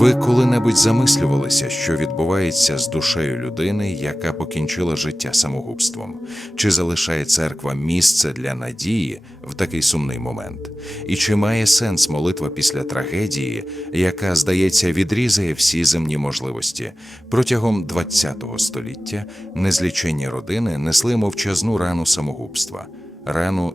Ви коли-небудь замислювалися, що відбувається з душею людини, яка покінчила життя самогубством? Чи залишає церква місце для надії в такий сумний момент? І чи має сенс молитва після трагедії, яка, здається, відрізає всі земні можливості? Протягом ХХ століття незліченні родини несли мовчазну рану самогубства, рану,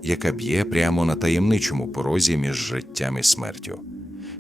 яка б'є прямо на таємничому порозі між життям і смертю.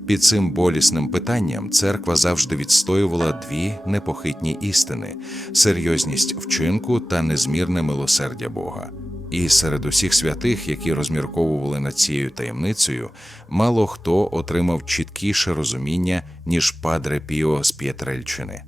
Під цим болісним питанням церква завжди відстоювала дві непохитні істини: серйозність вчинку та незмірне милосердя Бога. І серед усіх святих, які розмірковували над цією таємницею, мало хто отримав чіткіше розуміння, ніж Падре Піо з П'єтрельчини.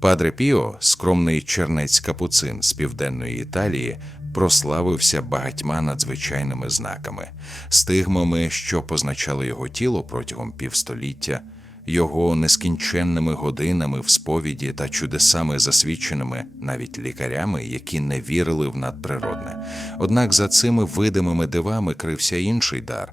Падре Піо, скромний чернець капуцин з південної Італії, прославився багатьма надзвичайними знаками, стигмами, що позначали його тіло протягом півстоліття, його нескінченними годинами в сповіді та чудесами, засвідченими навіть лікарями, які не вірили в надприродне. Однак за цими видимими дивами крився інший дар,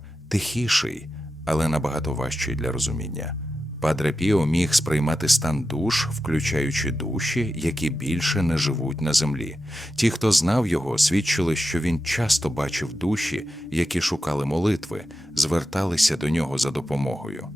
тихіший, але набагато важчий для розуміння. Падре Піо міг сприймати стан душ, включаючи душі, які більше не живуть на землі. Ті, хто знав його, свідчили, що він часто бачив душі, які шукали молитви, зверталися до нього за допомогою.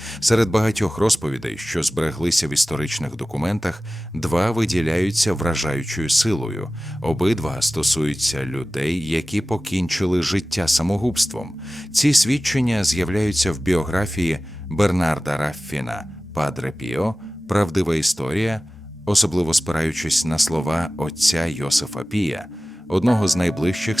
Серед багатьох розповідей, що збереглися в історичних документах, два виділяються вражаючою силою. Обидва стосуються людей, які покінчили життя самогубством. Ці свідчення з'являються в біографії Бернарда Раффіна Падре Піо, Правдива історія, особливо спираючись на слова отця Йосифа Пія, одного з найближчих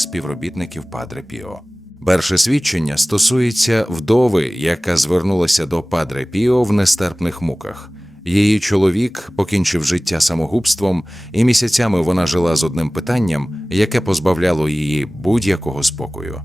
співробітників Падре Піо. Перше свідчення стосується вдови, яка звернулася до Падре Піо в нестерпних муках. Її чоловік покінчив життя самогубством, і місяцями вона жила з одним питанням, яке позбавляло її будь-якого спокою.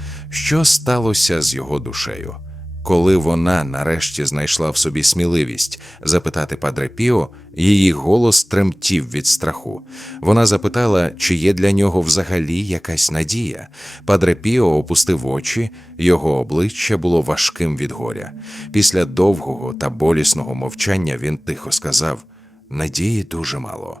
Що сталося з його душею? Коли вона нарешті знайшла в собі сміливість запитати Падре Піо, її голос тремтів від страху. Вона запитала, чи є для нього взагалі якась надія. Падре Піо опустив очі, його обличчя було важким від горя. Після довгого та болісного мовчання він тихо сказав: Надії дуже мало.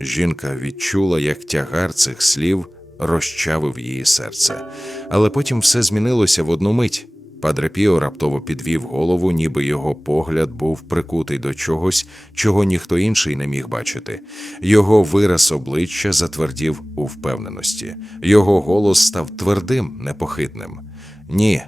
Жінка відчула, як тягар цих слів розчавив її серце. Але потім все змінилося в одну мить. Падре Піо раптово підвів голову, ніби його погляд був прикутий до чогось, чого ніхто інший не міг бачити. Його вираз обличчя затвердів у впевненості. Його голос став твердим, непохитним. Ні,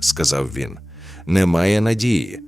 сказав він, немає надії.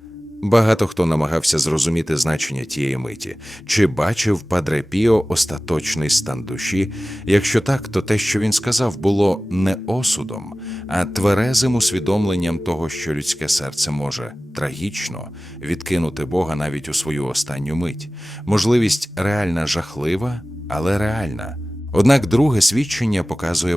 Багато хто намагався зрозуміти значення тієї миті, чи бачив Падре Піо остаточний стан душі. Якщо так, то те, що він сказав, було не осудом, а тверезим усвідомленням того, що людське серце може трагічно відкинути Бога навіть у свою останню мить. Можливість реальна жахлива, але реальна. Однак друге свідчення показує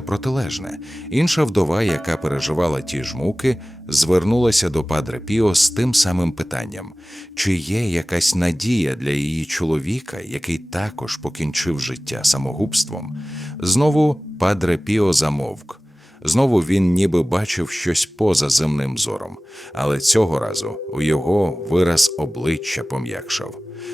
протилежне. Інша вдова, яка переживала ті ж муки, звернулася до Падре Піо з тим самим питанням: чи є якась надія для її чоловіка, який також покінчив життя самогубством? Знову Падре Піо замовк. Знову він ніби бачив щось поза земним зором, але цього разу у його вираз обличчя пом'якшав.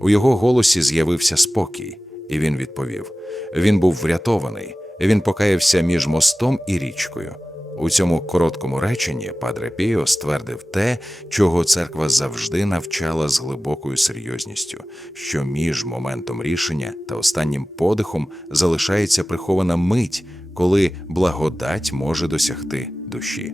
У його голосі з'явився спокій, і він відповів. Він був врятований, він покаявся між мостом і річкою. У цьому короткому реченні Падре Піо ствердив те, чого церква завжди навчала з глибокою серйозністю, що між моментом рішення та останнім подихом залишається прихована мить, коли благодать може досягти душі,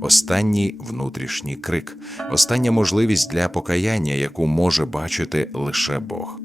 останній внутрішній крик, остання можливість для покаяння, яку може бачити лише Бог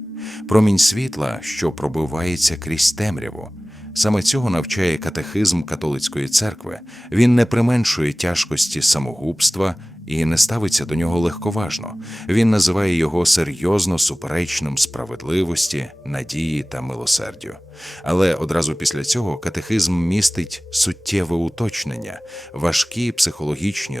промінь світла, що пробивається крізь темряву. Саме цього навчає катехизм католицької церкви. Він не применшує тяжкості самогубства і не ставиться до нього легковажно. Він називає його серйозно суперечним справедливості, надії та милосердю. Але одразу після цього катехизм містить суттєве уточнення, важкі психологічні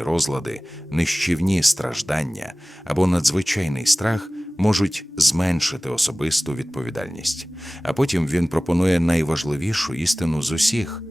розлади, нищівні страждання або надзвичайний страх можуть зменшити особисту відповідальність. А потім він пропонує найважливішу істину з усіх.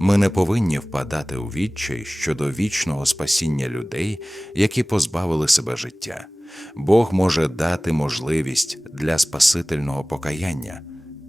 Ми не повинні впадати у відчай щодо вічного спасіння людей, які позбавили себе життя. Бог може дати можливість для спасительного покаяння.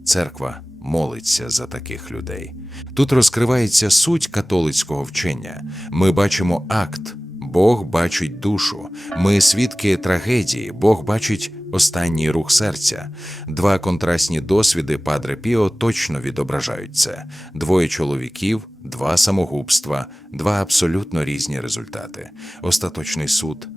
Церква молиться за таких людей. Тут розкривається суть католицького вчення. Ми бачимо акт. Бог бачить душу. Ми свідки трагедії. Бог бачить останній рух серця. Два контрастні досвіди Падре Піо точно відображають це: двоє чоловіків, два самогубства, два абсолютно різні результати. Остаточний суд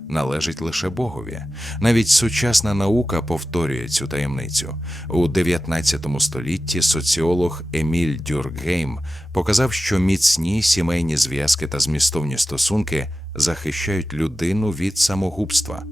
належить лише Богові. Навіть сучасна наука повторює цю таємницю. У 19 столітті соціолог Еміль Дюркгейм показав, що міцні сімейні зв'язки та змістовні стосунки захищають людину від самогубства.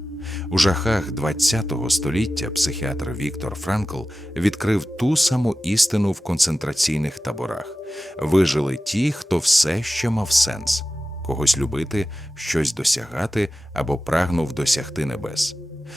У жахах ХХ століття психіатр Віктор Франкл відкрив ту саму істину в концентраційних таборах. Вижили ті, хто все ще мав сенс когось любити, щось досягати або прагнув досягти небес.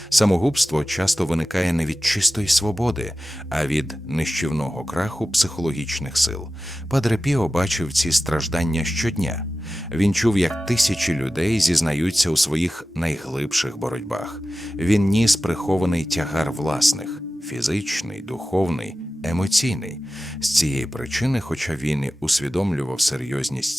Самогубство часто виникає не від чистої свободи, а від нищівного краху психологічних сил. Падре Піо бачив ці страждання щодня. Він чув, як тисячі людей зізнаються у своїх найглибших боротьбах. Він ніс прихований тягар власних фізичний, духовний, емоційний. З цієї причини, хоча він і усвідомлював серйозність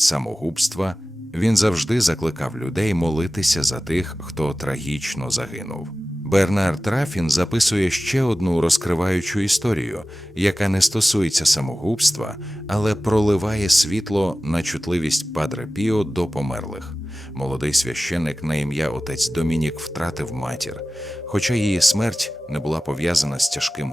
самогубства, він завжди закликав людей молитися за тих, хто трагічно загинув. Бернард Рафін записує ще одну розкриваючу історію, яка не стосується самогубства, але проливає світло на чутливість Падре Піо до померлих. Молодий священник на ім'я отець Домінік втратив матір. Хоча її смерть не була пов'язана з тяжким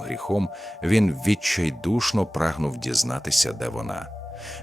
гріхом, він відчайдушно прагнув дізнатися, де вона.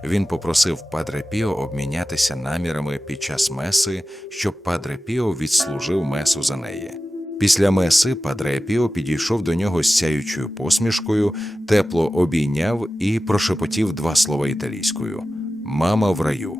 Він попросив Падре Піо обмінятися намірами під час меси, щоб Падре Піо відслужив месу за неї. Після меси Падре Піо підійшов до нього з сяючою посмішкою, тепло обійняв і прошепотів два слова італійською Мама в раю.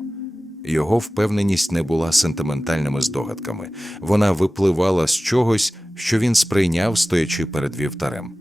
Його впевненість не була сентиментальними здогадками, вона випливала з чогось, що він сприйняв, стоячи перед вівтарем.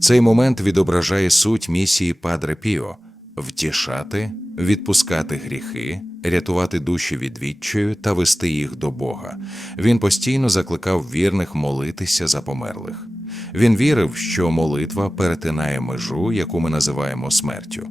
Цей момент відображає суть місії Падре Піо втішати, відпускати гріхи, рятувати душі від відчаю та вести їх до Бога. Він постійно закликав вірних молитися за померлих. Він вірив, що молитва перетинає межу, яку ми називаємо смертю.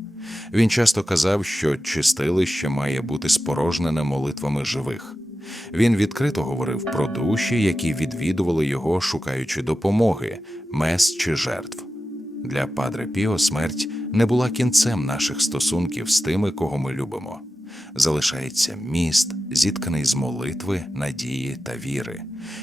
Він часто казав, що чистилище має бути спорожнене молитвами живих. Він відкрито говорив про душі, які відвідували його, шукаючи допомоги, мес чи жертв. Для Падре Піо смерть не була кінцем наших стосунків з тими, кого ми любимо. Залишається міст, зітканий з молитви, надії та віри.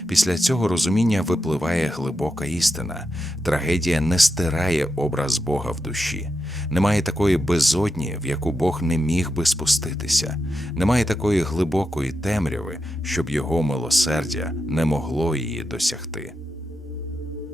Після цього розуміння випливає глибока істина. Трагедія не стирає образ Бога в душі. Немає такої безодні, в яку Бог не міг би спуститися. Немає такої глибокої темряви, щоб його милосердя не могло її досягти.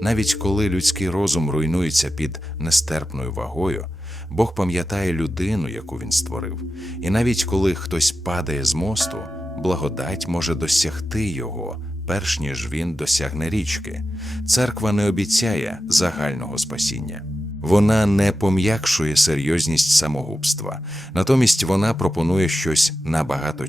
Навіть коли людський розум руйнується під нестерпною вагою, Бог пам'ятає людину, яку він створив, і навіть коли хтось падає з мосту, благодать може досягти його, перш ніж він досягне річки. Церква не обіцяє загального спасіння. Вона не пом'якшує серйозність самогубства, натомість вона пропонує щось набагато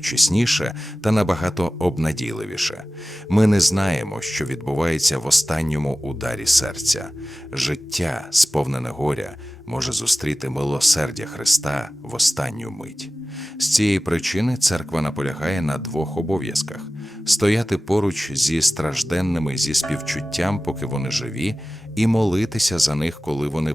чесніше та набагато обнадійливіше. Ми не знаємо, що відбувається в останньому ударі серця. Життя, сповнене горя, може зустріти милосердя Христа в останню мить. З цієї причини церква наполягає на двох обов'язках: стояти поруч зі стражденними зі співчуттям, поки вони живі, і молитися за них, коли вони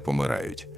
помирають.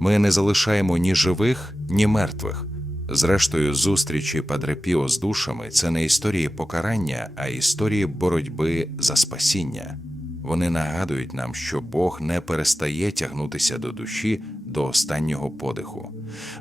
Ми не залишаємо ні живих, ні мертвих. Зрештою, зустрічі Падре Піо з душами це не історії покарання, а історії боротьби за спасіння. Вони нагадують нам, що Бог не перестає тягнутися до душі до останнього подиху.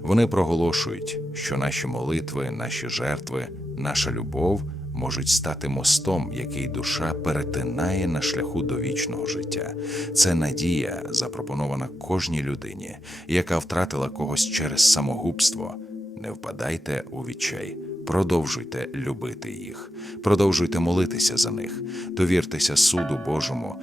Вони проголошують, що наші молитви, наші жертви, наша любов можуть стати мостом, який душа перетинає на шляху до вічного життя. Це надія, запропонована кожній людині, яка втратила когось через самогубство. Не впадайте у відчай. Продовжуйте любити їх, продовжуйте молитися за них, довіртеся суду Божому,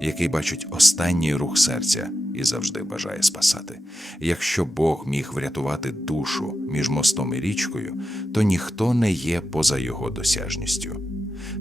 який бачить останній рух серця і завжди бажає спасати. Якщо Бог міг врятувати душу між мостом і річкою, то ніхто не є поза його досяжністю.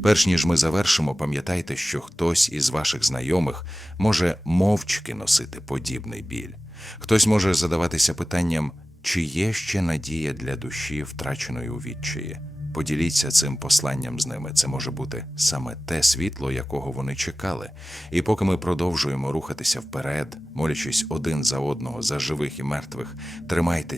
Перш ніж ми завершимо, пам'ятайте, що хтось із ваших знайомих може мовчки носити подібний біль. Хтось може задаватися питанням, чи є ще надія для душі, втраченої у відчаї. Поділіться цим посланням з ними. Це може бути саме те світло, якого вони чекали. І поки ми продовжуємо рухатися вперед, молячись один за одного за живих і мертвих, тримайте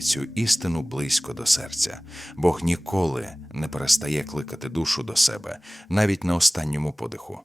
цю істину близько до серця. Бог ніколи не перестає кликати душу до себе, навіть на останньому подиху.